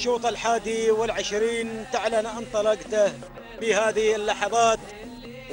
الشوط الحادي والعشرين تعلن انطلاقته بهذه اللحظات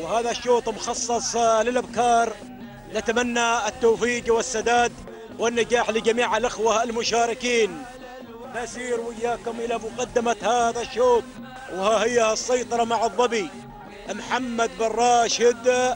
وهذا الشوط مخصص للأبكار. نتمنى التوفيق والسداد والنجاح لجميع الأخوة المشاركين. نسير وياكم إلى مقدمة هذا الشوط وها هي السيطرة مع الظبي. محمد بن راشد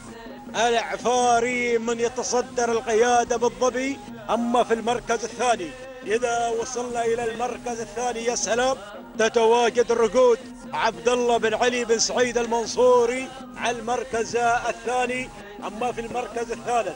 العفاري من يتصدر القيادة بالظبي أما في المركز الثاني. إذا وصلنا إلى المركز الثاني يا سلام. تتواجد الرقود عبد الله بن علي بن سعيد المنصوري على المركز الثاني. أما في المركز الثالث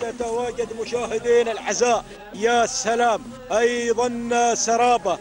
تتواجد مشاهدين العزاء. يا سلام. أيضا سرابة.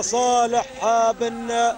صالح بن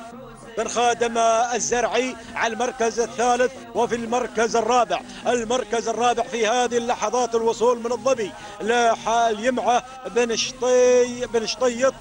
بن خادم الزرعي على المركز الثالث وفي المركز الرابع. المركز الرابع في هذه اللحظات الوصول من الظبي لحال يمعة بن شطي بن شطيط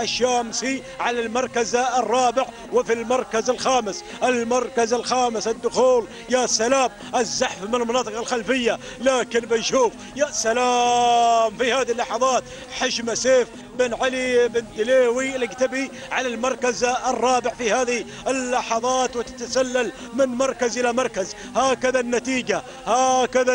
الشامسي على المركز الرابع وفي المركز الخامس. المركز الخامس الدخول يا سلام الزحف من المناطق الخلفية. لكن بنشوف يا سلام في هذه اللحظات حشمة سيف بن علي بن دليوي القتبي على المركز الرابع في هذه اللحظات وتتسلل من مركز إلى مركز. هكذا النتيجة هكذا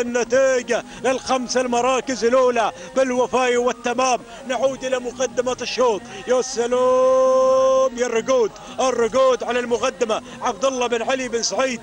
النتيجة للخمس المراكز الأولى بالوفاء والتمام. نعود إلى مقدمة الشوط. يا سلام يا الرقود الرقود على المقدمة. عبد الله بن علي بن سعيد.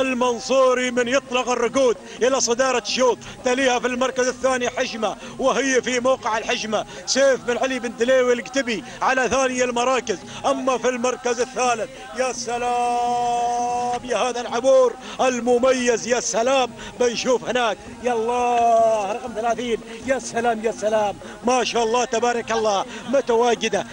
المنصوري من يطلق الركود إلى صدارة الشوط تليها في المركز الثاني حشمه وهي في موقع الحشمه سيف بن علي بن دليوي الكتبي على ثاني المراكز. أما في المركز الثالث يا سلام يا هذا العبور المميز يا سلام بنشوف هناك. يا الله رقم 30 يا سلام يا سلام. ما شاء الله تبارك الله. متواجده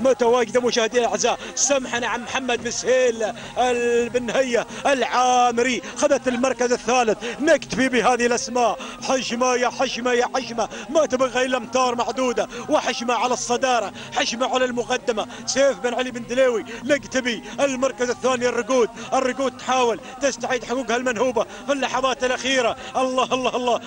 متواجده مشاهدينا الأعزاء؟ سمحنا عن محمد بن سهيل البنهيه العامري. خذت المركز الثالث. نكتفي بهذه الأسماء. حشمة يا حشمة يا حشمة. ما تبغى إلا أمتار معدودة. وحشمة على الصدارة. حشمة على المقدمة. سيف بن علي بن دليوي. نكتفي. المركز الثاني الرقود. الرقود تحاول. تستعيد حقوقها المنهوبة في اللحظات الأخيرة. الله الله الله.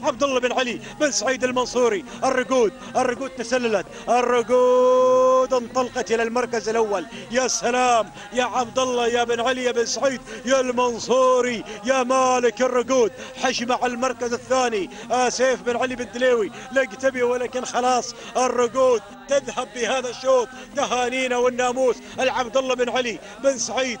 عبد الله بن علي بن سعيد المنصوري. الرقود. الرقود تسللت الرقود انطلقت إلى المركز الأول. يا سلام يا عبد الله يا بن علي يا بن سعيد يا المنصوري يا مالك الرقود. حشمة على المركز الثاني. آه سيف بن علي بن دليوي. لقتبي ولكن خلاص. الرقود تذهب بهذا الشوط. تهانينا والناموس. العبد الله بن علي بن سعيد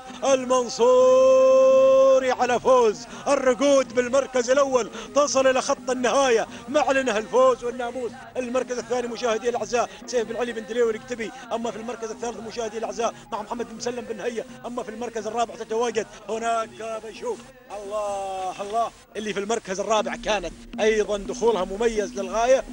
المنصوري على فوز. الرقود بالمركز الأول تصل إلى خط النهاية. معلنه الفوز والناموس. المركز الثاني مشاهدي الأعزاء. سيف بن علي بن دليوي الكتبي أما في المركز الثالث مشاهدي الأعزاء مع محمد بن مسلم بن هيا. أما في المركز الرابع تتواجد هناك بنشوف الله الله. اللي في المركز الرابع كانت أيضا دخولها مميز للغاية.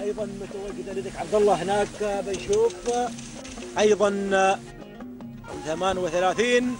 أيضا متواجد لديك عبد الله. هناك بنشوف أيضا 38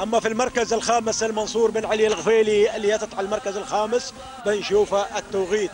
أما في المركز الخامس المنصور بن علي الغفيلي اللي يتت على المركز الخامس بنشوف التوقيت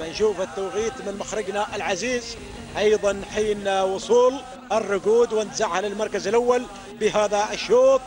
بنشوف التوقيت من مخرجنا العزيز. أيضا حين وصول الرقود وانتزاعها للمركز الأول بهذا الشوط.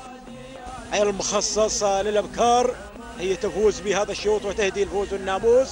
المخصص للأبكار هي تفوز بهذا الشوط وتهدي الفوز الناموس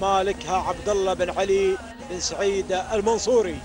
مالكها عبد الله بن علي بن سعيد المنصوري.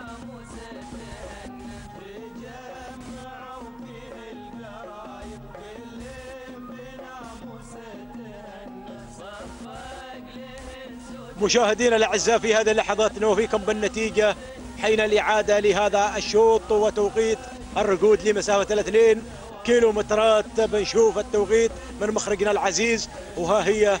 مشاهدينا الأعزاء في هذه اللحظات نوفيكم بالنتيجة حين الإعادة لهذا الشوط وتوقيت الرقود لمسافة الاثنين كيلومترات بنشوف التوقيت من مخرجنا العزيز. وها هي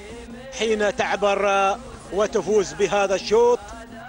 حين تعبر وتفوز بهذا الشوط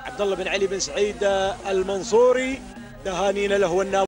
عبد الله بن علي بن سعيد المنصوري تهانينا له والنام